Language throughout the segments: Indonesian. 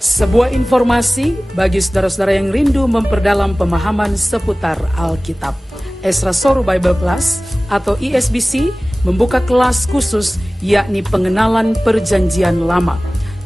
Sebuah informasi bagi saudara-saudara yang rindu memperdalam pemahaman seputar Alkitab. Esra Soru Bible Class atau ESBC membuka kelas khusus yakni pengenalan perjanjian lama.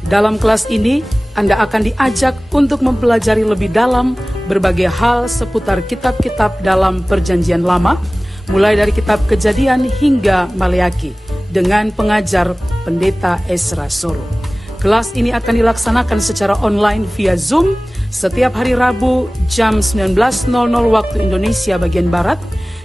Dalam kelas ini, Anda akan diajak untuk mempelajari lebih dalam berbagai hal seputar kitab-kitab dalam perjanjian lama, mulai dari kitab kejadian hingga Maleaki, dengan pengajar pendeta Esra Soru. Kelas ini akan dilaksanakan secara online via Zoom setiap hari Rabu jam 19.00 waktu Indonesia bagian Barat,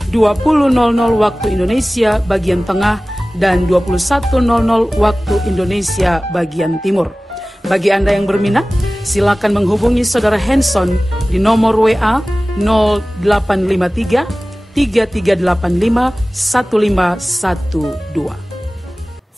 20.00 waktu Indonesia bagian Tengah, dan 21.00 waktu Indonesia bagian Timur. Bagi Anda yang berminat, silakan menghubungi Saudara Hanson di nomor WA 0853 3385 1512.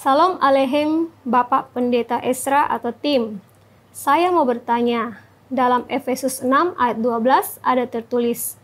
Salam alehem Bapak Pendeta Esra atau tim. Saya mau bertanya, dalam Efesus 6 ayat 12 ada tertulis,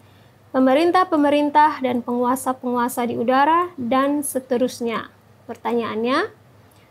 pemerintah-pemerintah dan penguasa-penguasa di udara dan seterusnya. Pertanyaannya,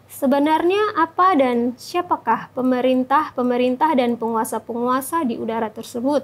sebenarnya apa dan siapakah pemerintah-pemerintah dan penguasa-penguasa di udara tersebut?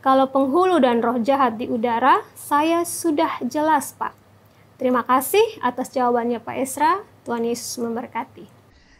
Kalau penghulu dan roh jahat di udara, saya sudah jelas, Pak. Terima kasih atas jawabannya Pak Esra. Tuhan Yesus memberkati.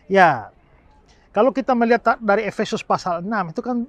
Ya, kalau kita melihat dari Efesus pasal 6 itu kan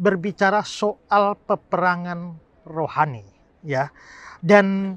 berbicara soal peperangan rohani, ya. Dan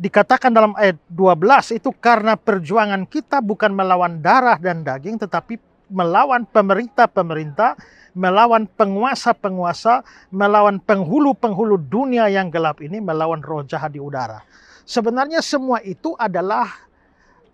dikatakan dalam ayat 12 itu karena perjuangan kita bukan melawan darah dan daging tetapi melawan pemerintah-pemerintah, melawan penguasa-penguasa, melawan penghulu-penghulu dunia yang gelap ini, melawan roh jahat di udara. Sebenarnya semua itu adalah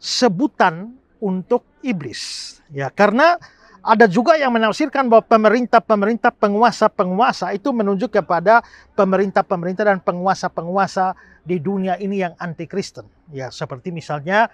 sebutan untuk iblis. Ya, karena ada juga yang menafsirkan bahwa pemerintah-pemerintah penguasa-penguasa itu menunjuk kepada pemerintah-pemerintah dan penguasa-penguasa di dunia ini yang anti-Kristen. Ya, seperti misalnya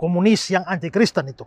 komunis yang anti-Kristen itu.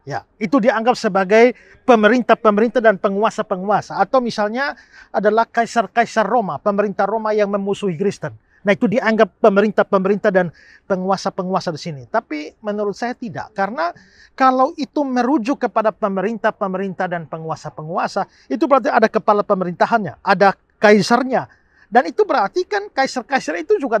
Ya, itu dianggap sebagai pemerintah-pemerintah dan penguasa-penguasa atau misalnya adalah kaisar-kaisar Roma, pemerintah Roma yang memusuhi Kristen. Nah itu dianggap pemerintah-pemerintah dan penguasa-penguasa di sini. Tapi menurut saya tidak. Karena kalau itu merujuk kepada pemerintah-pemerintah dan penguasa-penguasa, itu berarti ada kepala pemerintahannya, ada kaisarnya. Dan itu berarti kan kaisar-kaisar itu juga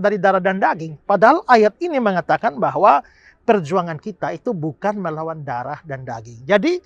dari darah dan daging. Padahal ayat ini mengatakan bahwa perjuangan kita itu bukan melawan darah dan daging. Jadi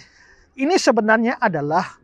ini sebenarnya adalah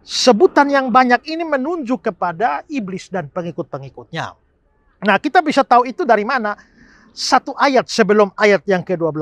sebutan yang banyak ini menunjuk kepada iblis dan pengikut-pengikutnya. Nah, kita bisa tahu itu dari mana? Satu ayat sebelum ayat yang ke-12.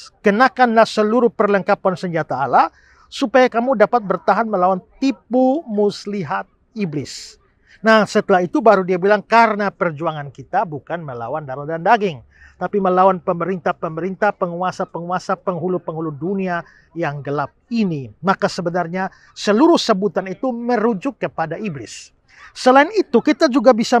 Kenakanlah seluruh perlengkapan senjata Allah supaya kamu dapat bertahan melawan tipu muslihat iblis. Nah, setelah itu baru dia bilang karena perjuangan kita bukan melawan darah dan daging, tapi melawan pemerintah-pemerintah, penguasa-penguasa, penghulu-penghulu dunia yang gelap ini. Maka sebenarnya seluruh sebutan itu merujuk kepada iblis. Selain itu, kita juga bisa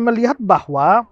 melihat bahwa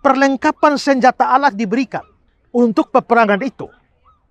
perlengkapan senjata Allah diberikan untuk peperangan itu.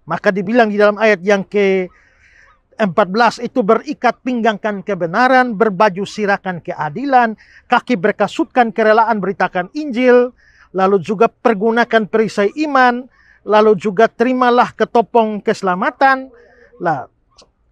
Maka dibilang di dalam ayat yang ke-14 itu berikat pinggangkan kebenaran, berbaju sirakan keadilan, kaki berkasutkan kerelaan beritakan Injil, lalu juga pergunakan perisai iman, lalu juga terimalah ketopong keselamatan,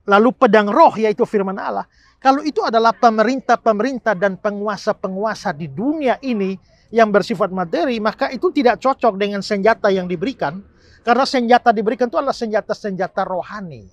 lalu pedang roh yaitu firman Allah. Kalau itu adalah pemerintah-pemerintah dan penguasa-penguasa di dunia ini, yang bersifat materi, maka itu tidak cocok dengan senjata yang diberikan. Karena senjata diberikan itu adalah senjata-senjata rohani.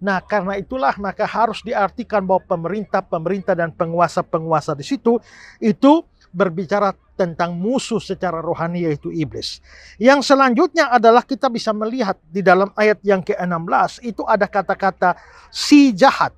Nah, karena itulah maka harus diartikan bahwa pemerintah-pemerintah dan penguasa-penguasa di situ itu berbicara tentang musuh secara rohani yaitu iblis. Yang selanjutnya adalah kita bisa melihat di dalam ayat yang ke-16 itu ada kata-kata si jahat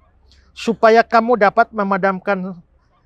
supaya kamu dapat memadamkan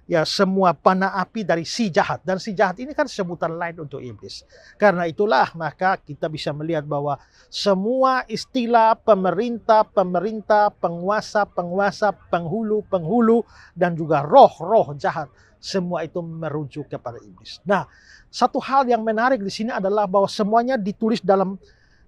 ya semua panah api dari si jahat dan si jahat ini kan sebutan lain untuk iblis. Karena itulah maka kita bisa melihat bahwa semua istilah pemerintah, pemerintah, penguasa, penguasa, penghulu, penghulu dan juga roh-roh jahat semua itu merujuk kepada iblis. Nah, satu hal yang menarik di sini adalah bahwa semuanya ditulis dalam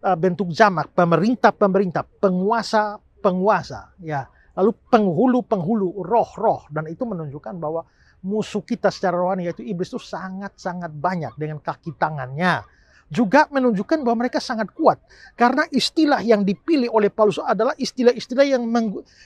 uh, bentuk jamak, pemerintah-pemerintah, penguasa-penguasa, ya lalu penghulu-penghulu, roh-roh. Dan itu menunjukkan bahwa musuh kita secara rohani yaitu iblis itu sangat-sangat banyak dengan kaki tangannya. juga menunjukkan bahwa mereka sangat kuat karena istilah yang dipilih oleh Paulus adalah istilah-istilah yang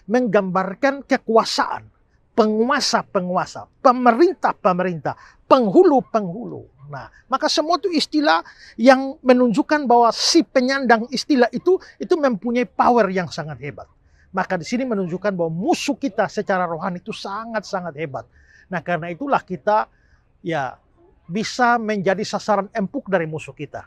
menggambarkan kekuasaan, penguasa-penguasa, pemerintah-pemerintah, penghulu-penghulu. Nah, maka semua itu istilah yang menunjukkan bahwa si penyandang istilah itu itu mempunyai power yang sangat hebat. Maka di sini menunjukkan bahwa musuh kita secara rohani itu sangat-sangat hebat. Nah, karena itulah kita ya bisa menjadi sasaran empuk dari musuh kita.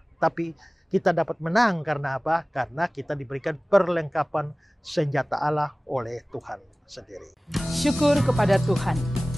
Tapi kita dapat menang karena apa? Karena kita diberikan perlengkapan senjata Allah oleh Tuhan sendiri. Syukur kepada Tuhan.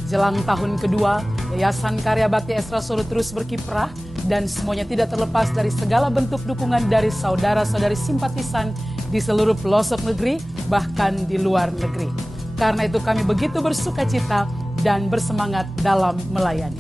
Jelang tahun kedua, Yayasan Karya Bakti Esra Solo terus berkiprah dan semuanya tidak terlepas dari segala bentuk dukungan dari saudara-saudari simpatisan di seluruh pelosok negeri, bahkan di luar negeri. Karena itu kami begitu bersuka cita dan bersemangat dalam melayani.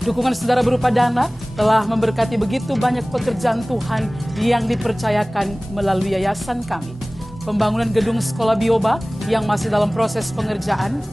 Dukungan saudara berupa dana telah memberkati begitu banyak pekerjaan Tuhan yang dipercayakan melalui yayasan kami. Pembangunan gedung sekolah bioba yang masih dalam proses pengerjaan,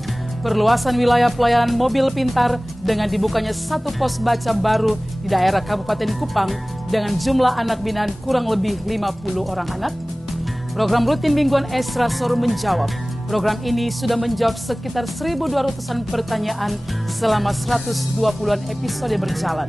perluasan wilayah pelayanan mobil pintar dengan dibukanya satu pos baca baru di daerah Kabupaten Kupang dengan jumlah anak binaan kurang lebih 50 orang anak. Program rutin mingguan Esra Soru menjawab Program ini sudah menjawab sekitar 1.200-an pertanyaan selama 120-an episode berjalan.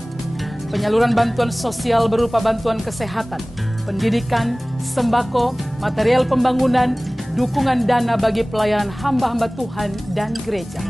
Penyaluran bantuan sosial berupa bantuan kesehatan, pendidikan, sembako, material pembangunan, dukungan dana bagi pelayanan hamba-hamba Tuhan dan gereja.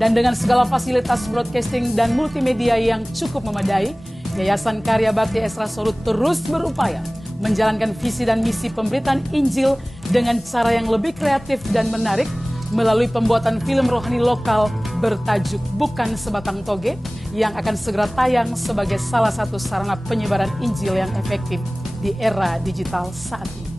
Dan dengan segala fasilitas broadcasting dan multimedia yang cukup memadai, Yayasan Karya Bakti Esra Sorut terus berupaya menjalankan visi dan misi pemberitaan Injil dengan cara yang lebih kreatif dan menarik melalui pembuatan film rohani lokal bertajuk Bukan Sebatang Toge yang akan segera tayang sebagai salah satu sarana penyebaran Injil yang efektif di era digital saat ini.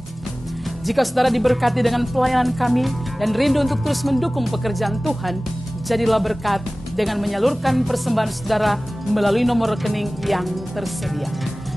Jika saudara diberkati dengan pelayanan kami dan rindu untuk terus mendukung pekerjaan Tuhan, jadilah berkat dengan menyalurkan persembahan saudara melalui nomor rekening yang tersedia.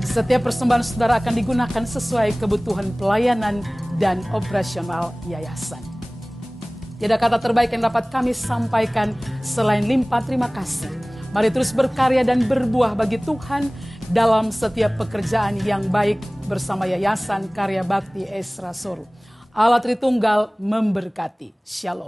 Setiap persembahan saudara akan digunakan sesuai kebutuhan pelayanan dan operasional yayasan. Tidak kata terbaik yang dapat kami sampaikan selain limpah terima kasih. Mari terus berkarya dan berbuah bagi Tuhan dalam setiap pekerjaan yang baik bersama Yayasan Karya Bakti Esra Soru. Allah Tritunggal memberkati. Shalom.